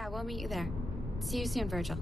Yeah, we'll meet you there. See you soon, Virgil.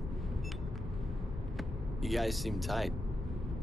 You guys seem tight.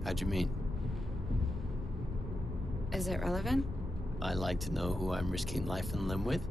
How'd you meet? Is it relevant? I like to know who I'm risking life and limb with.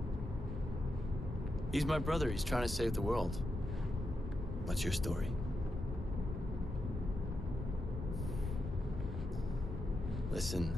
He's my brother. He's trying to save the world. What's your story? Listen,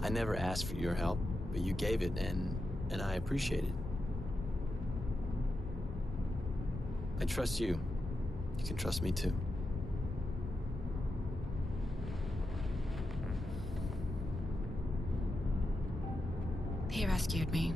I never asked for your help, but you gave it, and and I appreciate it. I trust you. You can trust me too. He rescued me.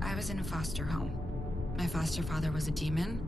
I was in a foster home. My foster father was a demon.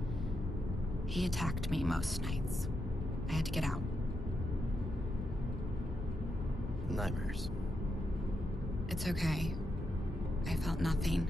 He attacked me most nights. I had to get out. Nightmares. It's okay. I felt nothing.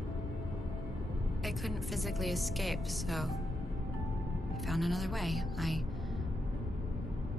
I couldn't physically escape, so I found another way. I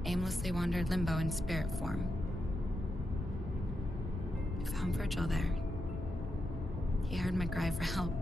aimlessly wandered limbo in spirit form. I found Virgil there. He heard my cry for help.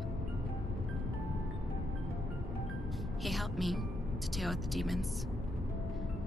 He helped me to deal with the demons,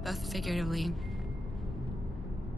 both figuratively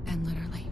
and literally.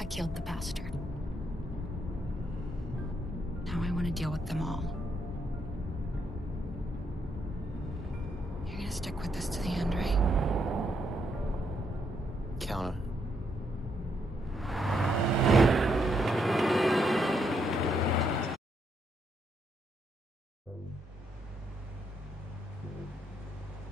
I killed the bastard. Now I want to deal with them all. You're gonna stick with this to the end, right? Counter.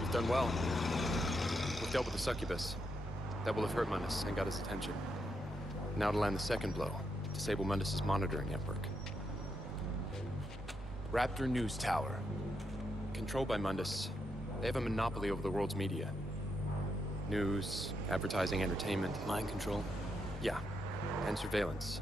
You've done well. We've dealt with the succubus. That will have hurt Mundus and got his attention. Now to land the second blow. Disable Mundus's monitoring network. Raptor News Tower. Controlled by Mundus, they have a monopoly over the world's media. News, advertising, entertainment. Mind control. Yeah, and surveillance.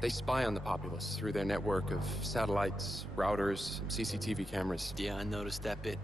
They spy on the populace through their network of satellites, routers, CCTV cameras. Yeah, I noticed that bit.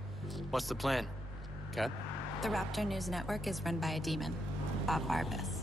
What's the plan? Kat? The Raptor News Network is run by a demon, Bob Barbas.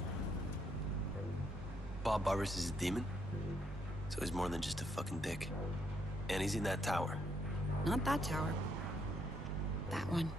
Bob Barbas is a demon? So he's more than just a fucking dick. And he's in that tower. Not that tower. That one.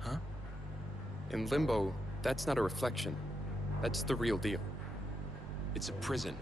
Huh? In Limbo, that's not a reflection. That's the real deal. It's a prison,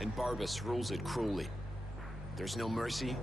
and Barbas rules it cruelly. There's no mercy,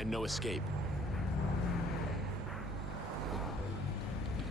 and no escape.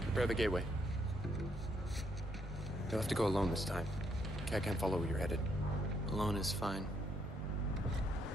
Prepare the gateway. You'll have to go alone this time. I can't follow where you're headed. Alone is fine.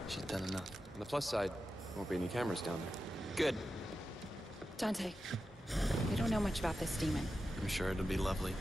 She's done enough. On the plus side, there won't be any cameras down there. Good. Dante, we don't know much about this demon. I'm sure it'll be lovely.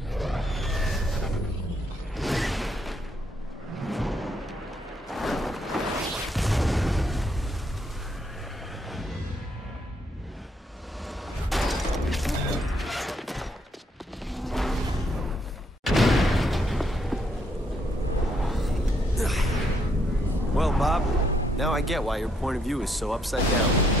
Get why your point of view is so upside down.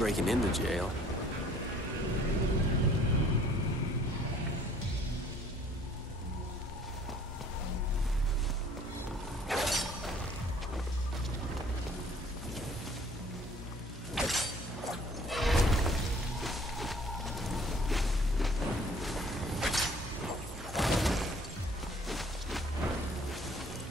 breaking into jail.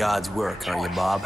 God's work, are you, Bob?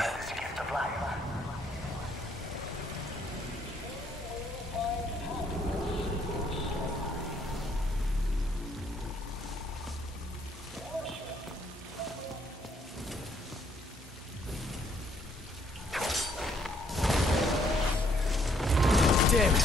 Damn it.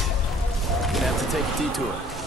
Gonna have to take a detour.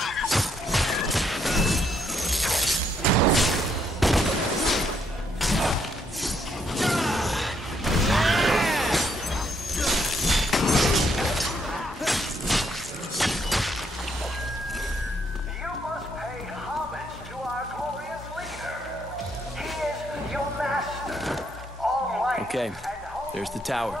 There's the tower.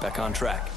Back on track.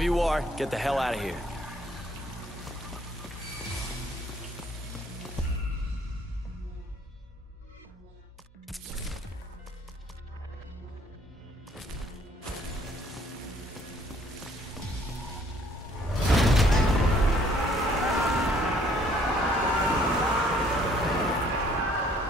Whoever you are, get the hell out of here.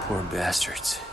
Poor bastards.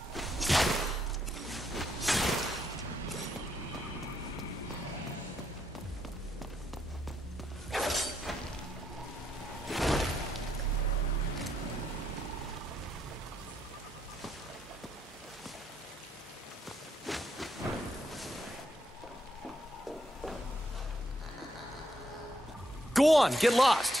Go on, get lost.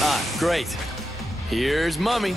Ah, great. Here's Mummy.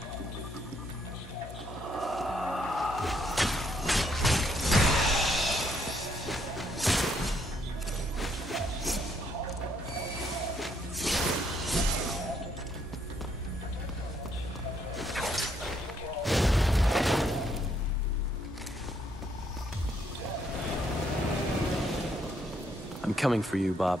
Coming for you, Bob.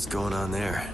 What's going on there?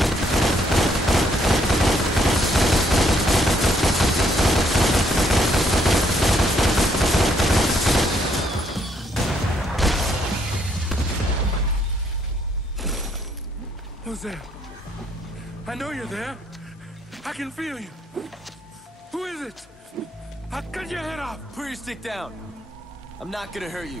I'm not gonna hurt you.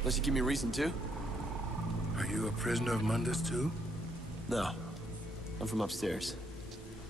Unless you give me a reason to. Are you a prisoner of Mundus too? No. I'm from upstairs.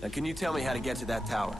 Now, can you tell me how to get to that tower?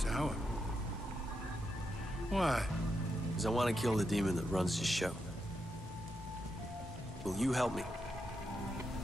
Tower. Why? Because I want to kill the demon that runs this show. Will you help me?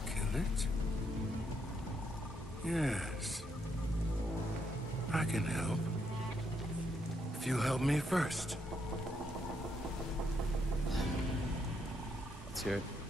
Kill it? Yes. I can help. If you help me first. Let's hear it.